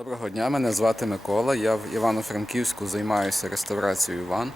Доброго дня, мене звати Микола. Я в Івано-Франківську займаюся реставрацією ван.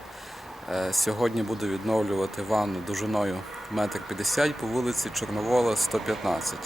Е, Сьогодні буду відновлювати ванну довжиною 1,50 м по вулиці Чорновола, 115.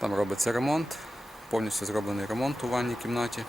Там робиться ремонт, повністю зроблений ремонт у ванній кімнаті.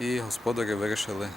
І господарі вирішили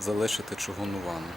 залишити чугунну ванну.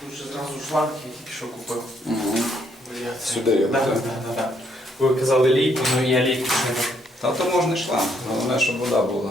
Тут ще зразу шланг, я тільки що купив. Це- Сюди його, так? Ви казали лійку, ну я ще не. Та то можна шланг, головне, щоб вода була.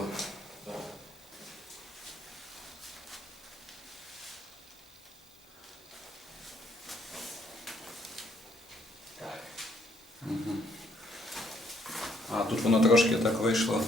А тут воно трошки так вийшло.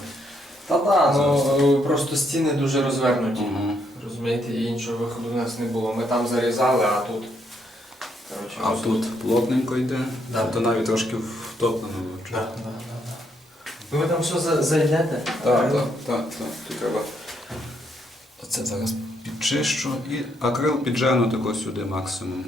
Та так, ну е, просто стіни дуже розвернуті. Угу. Розумієте, і іншого виходу в нас не було. Ми там зарізали, а тут. Коротше, А просто- тут плотненько йде, Да. то навіть трошки втоплено да, да, да. Ну ви там що за- зайдете? Так, так, так, так. Тут треба. Оце зараз підчищу і акрил піджену тако сюди максимум.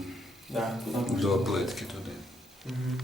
Так, да. До плитки туди. Мгм.